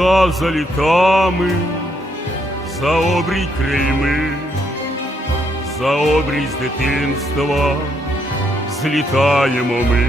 літа за літами, за обрій крильми, за обрій з дитинства злітаємо ми.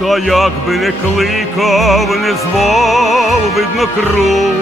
Та як би не кликав, не звав, видно круг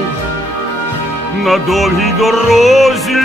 на довгій дорозі,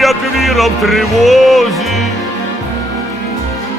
як віра в тривозі,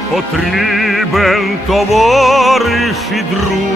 потрібен товариш і друг,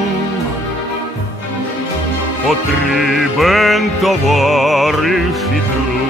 потрібен товариш і друг,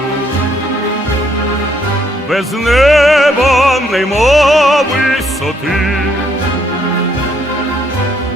без неба нема висоти,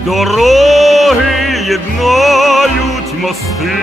дороги єднають мости.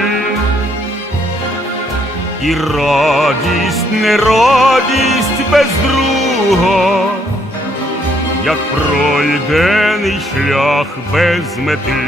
І радість, не радість без друга, як пройдений шлях без мети.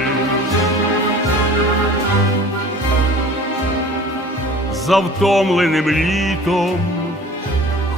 За втомленим літом.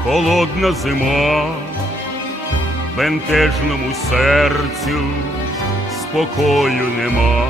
Холодна зима, бентежному серцю спокою нема.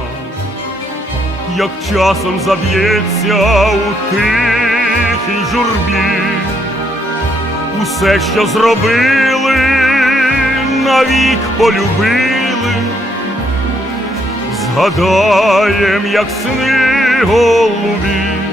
Як часом заб'ється у тихій журбі, усе, що зробили, навік полюбили, згадаєм, як сни голубі,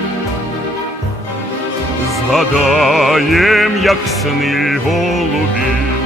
згадаєм, як сни голубі.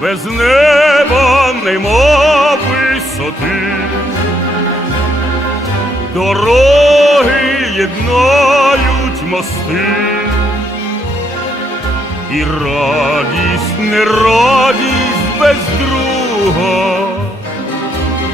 Без неба нема висоти, дороги єднають мости, і радість, не радість без друга,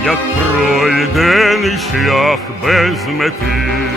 як пройдений шлях без мети.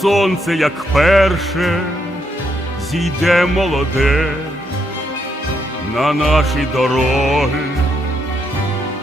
Сонце, як перше, зійде молоде на наші дороги,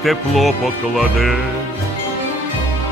тепло покладе,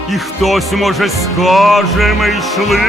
і хтось, може, скаже, ми йшли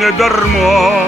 не дарма,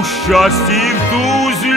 у щасті і в тузі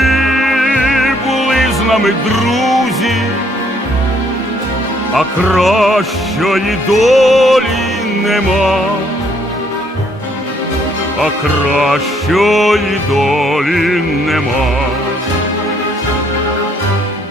були з нами друзі, а кращої долі нема а кращої долі нема.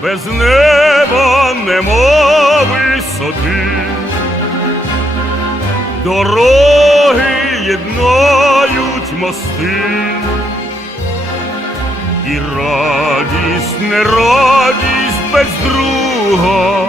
Без неба нема висоти, дороги єднають мости, і радість, не радість без друга,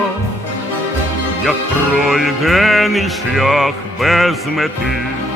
як пройдений шлях без мети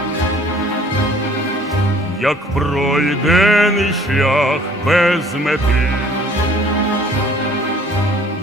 як пройдений шлях без мети,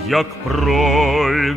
як пройдений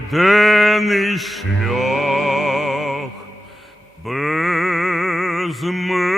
шлях без мети.